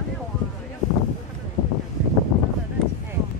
哎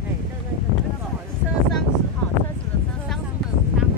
哎，对对对，那个车三十号，车子的，车三十号，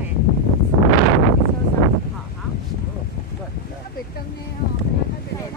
对，他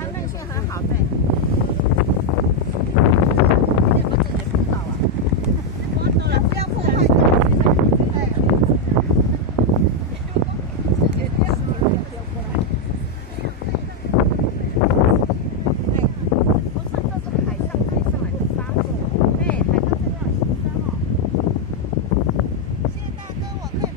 很好。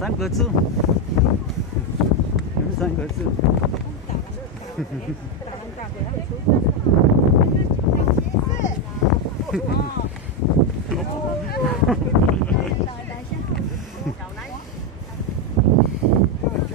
三个字，三个字。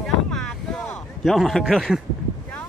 小马哥，小马哥，小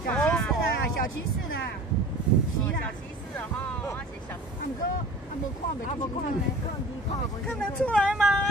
马，小骑士的，小骑士哈，我是小。俺哥，阿无看看没？看得出来吗？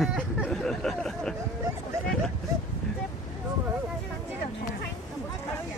这个这个好看，好可以啊。